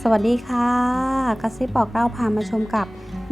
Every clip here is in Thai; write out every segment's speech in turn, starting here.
สวัสดีค่ะ กระซิบบอกเราพามาชมกับ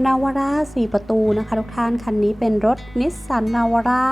นาวาร่า4ประตูนะคะ ทุกท่านคันนี้เป็นรถนิสสันนาวาร่า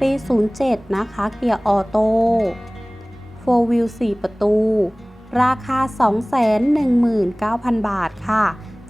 ปี 07 นะคะ เกียร์ออโต้4 Wheel 4 ประตู ราคา 219,000 บาทค่ะ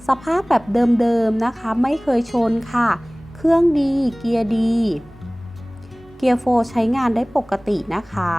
สภาพแบบเดิมๆนะคะ ไม่เคยชนค่ะ เครื่องดี เกียร์ดี เกียร์โฟใช้งานได้ปกตินะคะ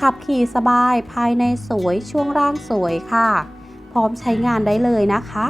ขับขี่สบายภายในสวยช่วงล่างสวยค่ะ พร้อมใช้งานได้เลยนะคะ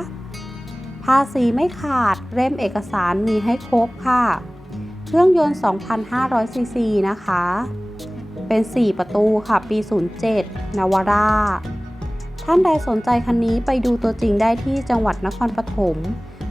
ภาษีไม่ขาดเล่มเอกสารมีให้ครบค่ะ เครื่องยนต์ 2,500ซีซีนะคะ เป็น 4 ประตูค่ะ ปี 07 นาวาร่าท่านใดสนใจคันนี้ไปดูตัวจริงได้ที่จังหวัดนครปฐม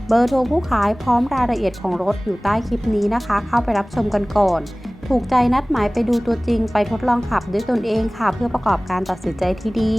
เบอร์โทรผู้ขายพร้อมรายละเอียดของรถอยู่ใต้คลิปนี้นะคะ เข้าไปรับชมกันก่อน ถูกใจนัดหมายไปดูตัวจริงไปทดลองขับด้วยตนเองค่ะ เพื่อประกอบการตัดสินใจที่ดี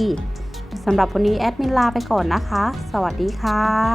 สำหรับวันนี้แอดมินลาไปก่อนนะคะ สวัสดีค่ะ